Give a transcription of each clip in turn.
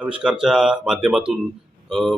आविष्कारच्या माध्यमातून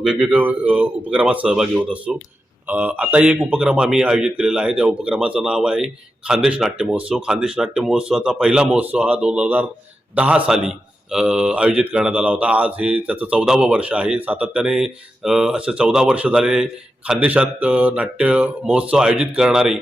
वेगवेगळ्या उपक्रमात सहभागी होत असतो आता एक उपक्रम आम्ही आयोजित केलेला आहे. त्या उपक्रमाचं नाव आहे खानदेश नाट्य महोत्सव. खानदेश नाट्य महोत्सवाचा पहिला महोत्सव हा दोन हजार दहा साली आयोजित करण्यात आला होता. आज हे त्याचं चौदावं वर्ष आहे. सातत्याने असे चौदा वर्ष झाले खानदेशात नाट्य महोत्सव आयोजित करणारी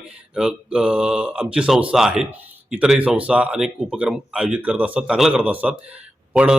आमची संस्था आहे. इतरही संस्था अनेक उपक्रम आयोजित करत असतात चांगलं करत असतात. पण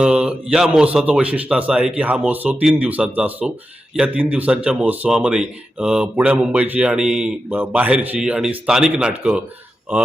या महोत्सवाचं वैशिष्ट्य असं आहे की हा महोत्सव तीन दिवसांचा असतो. या तीन दिवसांच्या महोत्सवामध्ये पुण्या मुंबईची आणि ब- बाहेरची आणि स्थानिक नाटकं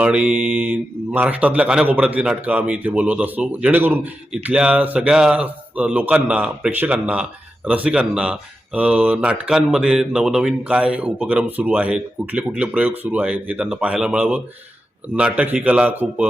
आणि महाराष्ट्रातल्या कानाकोपऱ्यातली नाटकं आम्ही इथे बोलवत असतो. जेणेकरून इथल्या सगळ्या लोकांना प्रेक्षकांना रसिकांना नाटकांमध्ये नवनवीन काय उपक्रम सुरू आहेत कुठले कुठले प्रयोग सुरू आहेत हे त्यांना पाहायला मिळावं. नाटक ही कला खूप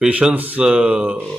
पेशन्स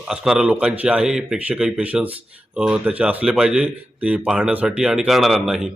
असणाऱ्या लोकांची आहे प्रेक्षकही पेशन्स त्याचे असले पाहिजे ते पाहण्यासाठी आणि करणाऱ्यांनाही.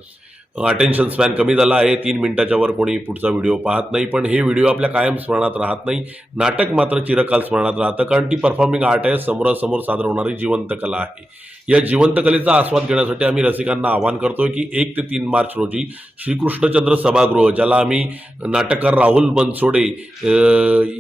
अटेन्शन स्पॅन कमी झाला आहे. तीन मिनिटाच्या वर कोणी पुढचा व्हिडिओ पाहत नाही. पण हे व्हिडिओ आपल्या कायम स्मरणात राहत नाही. नाटक मात्र चिरकाल स्मरणात राहतं. कारण ती परफॉर्मिंग आर्ट आहे. समोरासमोर सादर होणारी जिवंत कला आहे. या जिवंत कलेचा आस्वाद घेण्यासाठी आम्ही रसिकांना आवाहन करतोय की एक ते तीन मार्च रोजी श्रीकृष्णचंद्र सभागृह ज्याला आम्ही नाटककार राहुल बनसोडे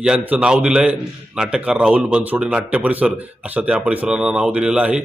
यांचं नाव दिलं आहे नाटककार राहुल बनसोडे नाट्य परिसर असं त्या परिसराला नाव दिलेलं आहे.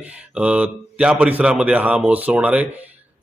त्या परिसरामध्ये हा महोत्सव होणार आहे.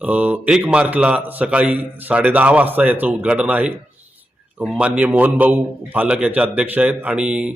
एक मार्चला सकाळी साडेदहा वाजता याचं उद्घाटन आहे. माननीय मोहनभाऊ फालक याचे अध्यक्ष आहेत आणि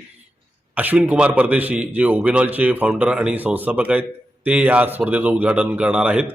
अश्विन कुमार परदेशी जे ओबेनॉलचे फाउंडर आणि संस्थापक आहेत ते या स्पर्धेचं उद्घाटन करणार आहेत.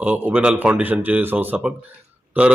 ओबेनॉल फाउंडेशनचे संस्थापक. तर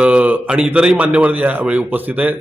आणि इतरही मान्यवर यावेळी उपस्थित आहे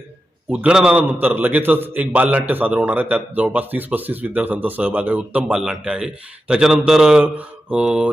उद्घाटनानंतर लगेचच एक बालनाट्य सादर होणार आहे. त्यात जवळपास तीस पस्तीस विद्यार्थ्यांचा सहभाग आहे. उत्तम बालनाट्य आहे. त्याच्यानंतर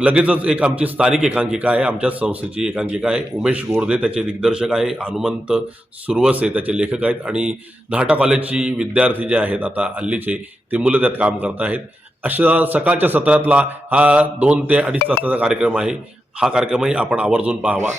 लगेचच एक आमची स्थानिक एकांकिका आहे. आमच्याच संस्थेची एकांकिका आहे. उमेश गोडदे त्याचे दिग्दर्शक आहे. हनुमंत सुरवसे त्याचे लेखक आहेत. आणि नाहटा कॉलेजची विद्यार्थी जे आहेत आता हल्लीचे ते मुलं त्यात काम करत आहेत. अशा सकाळच्या सत्रातला हा दोन ते अडीच तासाचा कार्यक्रम आहे. हा कार्यक्रमही आपण आवर्जून पाहावा.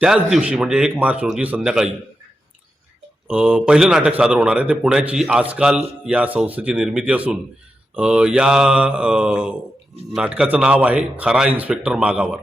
त्याच दिवशी म्हणजे एक मार्च रोजी संध्याकाळी पहिलं नाटक सादर होणार आहे. ते पुण्याची आजकाल या संस्थेची निर्मिती असून या नाटकाचं नाव आहे खरा इन्स्पेक्टर मागावर.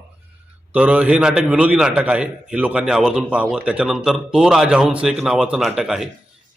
तर हे नाटक विनोदी नाटक आहे. हे लोकांनी आवर्जून पाहावं. त्याच्यानंतर तो राजहंस एक नावाचं नाटक आहे.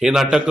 हे नाटक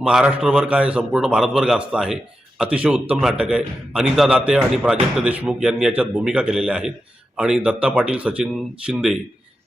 महाराष्ट्रभर काय संपूर्ण भारतभर गाजतं आहे. अतिशय उत्तम नाटक आहे. अनिता दाते आणि प्राजक्त देशमुख यांनी याच्यात भूमिका केलेल्या आहेत. आणि दत्ता पाटील सचिन शिंदे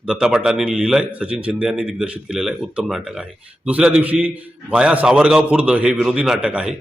दत्ता पाटांनी लिहिलं आहे सचिन शिंदे यांनी दिग्दर्शित केलेलं आहे उत्तम नाटक आहे. दुसऱ्या दिवशी वाया सावरगाव खुर्द हे विरोधी नाटक आहे.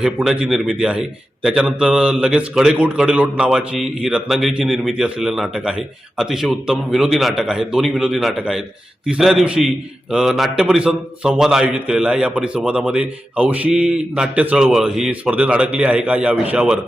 हे पुण्याची निर्मिती आहे. त्याच्यानंतर लगेच कडेकोट कडेलोट नावाची ही रत्नागिरीची निर्मिती असलेलं नाटक आहे. अतिशय उत्तम विनोदी नाटक आहे. दोन्ही विनोदी नाटक आहेत. तिसऱ्या दिवशी नाट्य परिसं संवाद आयोजित केलेला आहे. या परिसंवादामध्ये हौशी नाट्य चळवळ ही स्पर्धेत अडकली आहे का या विषयावर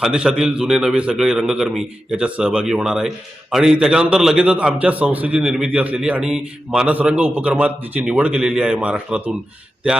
खानदेशातील जुने नवे सगळे रंगकर्मी याच्यात सहभागी होणार आहे. आणि त्याच्यानंतर लगेचच आमच्या संस्थेची निर्मिती असलेली आणि मानसरंग उपक्रमात जिची निवड केलेली आहे महाराष्ट्रातून त्या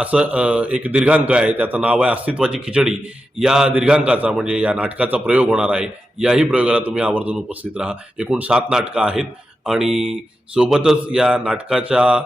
असं एक दीर्घांक आहे. त्याचं नाव आहे अस्तित्वाची खिचडी. या दीर्घांकाचा म्हणजे या नाटकाचा प्रयोग होणार आहे. याही प्रयोगाला तुम्ही आवर्जून उपस्थित राहा. एकूण सात नाटकं आहेत आणि सोबतच या नाटकाच्या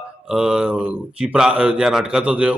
ची प्रा या नाटकाचं जे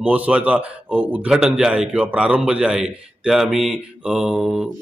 महोत्सवाचा उद्घाटन जे आहे किंवा प्रारंभ जे आहे ते आम्ही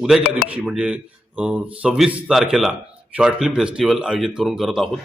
उद्याच्या दिवशी म्हणजे सव्वीस तारखेला शॉर्ट फिल्म फेस्टिवल आयोजित करून करत आहोत.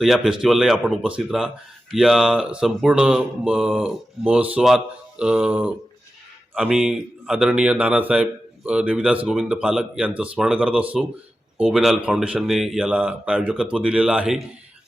तर या फेस्टिवललाही आपण उपस्थित राहा. या संपूर्ण म- महोत्सवात आम्ही आदरणीय नानासाहेब देवीदास गोविंद पालक यांचं स्मरण करत असतो. ओबेनाल फाउंडेशनने याला प्रायोजकत्व दिलेलं आहे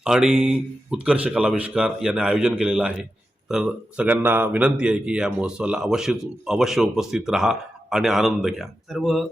आणि उत्कर्ष कलाविष्कार याने आयोजन केलेलं आहे. तर सगळ्यांना विनंती आहे की या महोत्सवाला अवश्य अवश्य उपस्थित राहा आणि आनंद घ्या. सर्व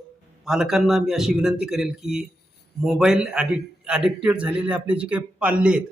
पालकांना मी अशी विनंती करेल की मोबाईल ॲडिक ॲडिक्टेड झालेले आपले जे काही पाल्ले आहेत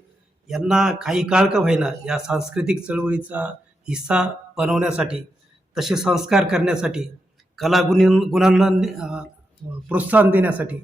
यांना काही काळ का होईना या सांस्कृतिक चळवळीचा हिस्सा बनवण्यासाठी तसे संस्कार करण्यासाठी कलागुणी गुणांना प्रोत्साहन देण्यासाठी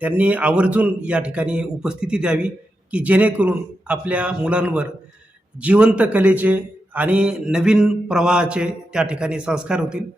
त्यांनी आवर्जून या ठिकाणी उपस्थिती द्यावी की जेणेकरून आपल्या मुलांवर जिवंत कलेचे आणि नवीन प्रवाहाचे त्या ठिकाणी संस्कार होतील.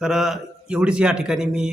तर एवढीच या ठिकाणी मी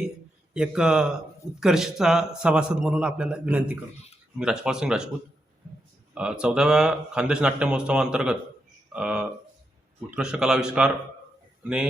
एक उत्कर्षचा सभासद म्हणून आपल्याला विनंती करतो. मी राजपाल सिंग राजपूत. चौदाव्या खानदेश नाट्य महोत्सवाअंतर्गत उत्कृष्ट कलाविष्कार ने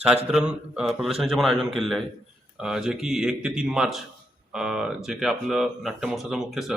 छायाचित्रण प्रदर्शनाचे पण आयोजन केलेले आहे. जे की एक ते तीन मार्च जे काही आपलं नाट्य महोत्सवाचं मुख्य स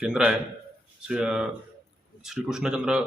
केंद्र आहे. श्री श्रीकृष्णचंद्र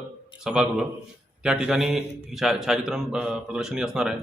सभागृह. त्या ठिकाणी ही छा छायाचित्रण प्रदर्शनी असणार आहे.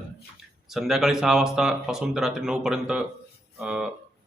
संध्याकाळी सहा वाजतापासून ते रात्री नऊपर्यंत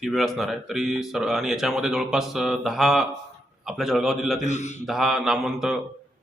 ती वेळ असणार आहे. तरी सर आणि याच्यामध्ये जवळपास दहा आपल्या जळगाव जिल्ह्यातील दहा नामवंत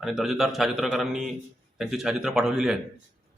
आणि दर्जेदार छायाचित्रकारांनी त्यांची छायाचित्र पाठवलेली आहेत.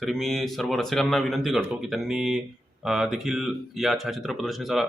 तरी मी सर्व रसिकांना विनंती करतो की त्यांनी देखील या छायाचित्र प्रदर्शनीचा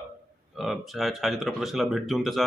छाया छायाचित्र प्रदर्शनीला भेट देऊन त्याचा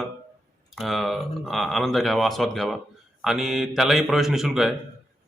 आनंद घ्यावा आस्वाद घ्यावा. आणि त्यालाही प्रवेश निशुल्क आहे.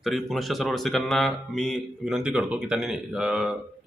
तरी पुनश्च सर्व रसिकांना मी विनंती करतो की त्यांनी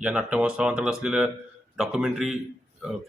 या नाट्य महोत्सवाअंतर्गत असलेल्या डॉक्युमेंटरी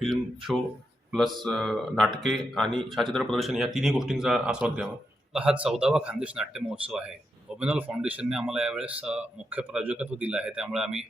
फिल्म शो प्लस नाटके आणि छायाचित्र प्रदर्शन या तिन्ही गोष्टींचा आस्वाद घ्यावा. हा चौदावा खानदेश नाट्य महोत्सव आहे. ओबिनल फाउंडेशनने आम्हाला यावेळेस मुख्य प्रायोजकत्व दिलं आहे. त्यामुळे आम्ही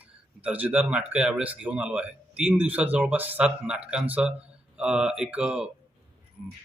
दर्जेदार नाटकं यावेळेस घेऊन आलो आहे. तीन दिवसात जवळपास सात नाटकांचं एक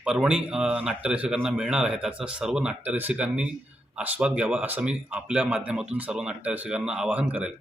पर्वणी नाट्यरसिकांना मिळणार आहे. त्याचा सर्व नाट्यरसिकांनी आस्वाद घ्यावा असं मी आपल्या माध्यमातून सर्व नाट्यरसिकांना आवाहन करेल.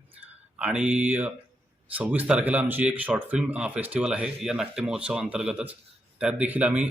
आणि सव्वीस तारखेला आमची एक शॉर्ट फिल्म फेस्टिवल आहे. या नाट्य महोत्सवाअंतर्गतच त्यात देखील आम्ही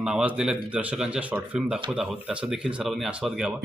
नावाजलेल्या दिग्दर्शकांच्या शॉर्ट फिल्म दाखवत आहोत. त्याचा देखील सर्वांनी आस्वाद घ्यावा.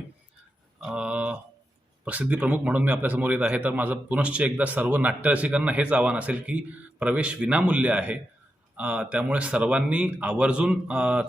प्रसिद्धी प्रमुख म्हणून मी आपल्यासमोर येत आहे. तर माझं पुनश्च एकदा सर्व नाट्यरसिकांना हेच आव्हान असेल की प्रवेश विनामूल्य आहे. त्यामुळे सर्वांनी आवर्जून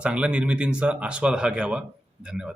चांगल्या निर्मितींचा आस्वाद हा घ्यावा. धन्यवाद.